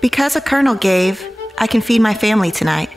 Because a colonel gave, I can feed my family tonight.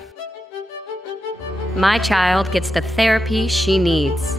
My child gets the therapy she needs.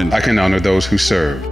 And I can honor those who serve.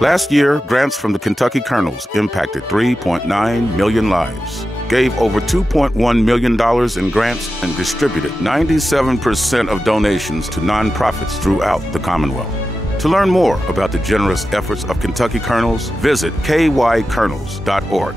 Last year, grants from the Kentucky Colonels impacted 3.9 million lives, gave over $2.1 million in grants, and distributed 97% of donations to nonprofits throughout the Commonwealth. To learn more about the generous efforts of Kentucky Colonels, visit kycolonels.org.